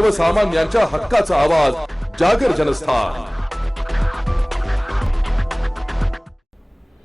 सर्वसामान्यांच्या हक्काचा आवाज जागर जनस्थान.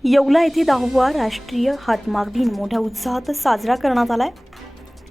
येवला येथे दहावा राष्ट्रीय हातमाग दिन मोठ्या उत्साहात साजरा करण्यात आलाय.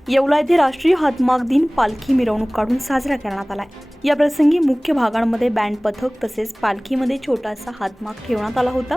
येवला येथे राष्ट्रीय हातमाग दिन पालखी मिरवणूक काढून साजरा करण्यात आलाय. या प्रसंगी मुख्य भागांमध्ये बँड पथक तसेच पालखीमध्ये छोटासा हातमाग ठेवण्यात आला होता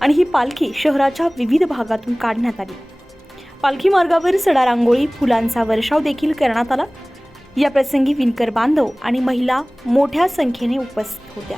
आणि ही पालखी शहराच्या विविध भागातून काढण्यात आली. पालखी मार्गावर सडा रांगोळी फुलांचा वर्षाव देखील करण्यात आला. या प्रसंगी विणकर बांधव आणि महिला मोठ्या संख्येने उपस्थित होत्या.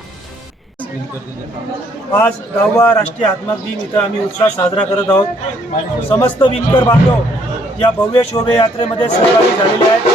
आज दहावा राष्ट्रीय हातमाग दिन इथं आम्ही उत्साह साजरा करत आहोत. समस्त विणकर बांधव या भव्य शोभायात्रेमध्ये सहभागी झालेले आहेत.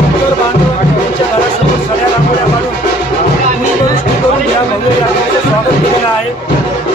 विणकर बांधव त्यांच्या घरासमोर सगळ्या रांगोळ्या काढून या भव्य यात्रेचं स्वागत केलेलं आहे.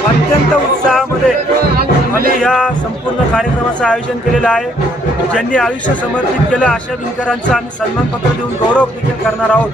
अत्यंत उत्साहामध्ये आम्ही या संपूर्ण कार्यक्रमाचं आयोजन केलेलं आहे. ज्यांनी आयुष्य समर्पित केलं अशा विणकरांचं आम्ही सन्मानपत्र देऊन गौरव देखील करणार आहोत.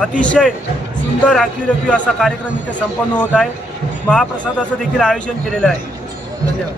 अतिशय सुंदर राखीव असा कार्यक्रम इथे संपन्न होत आहे. महाप्रसादाचं देखील आयोजन केलेलं आहे. धन्यवाद.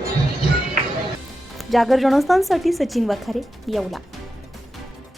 जागर जनस्थानसाठी सचिन वखारे येवला.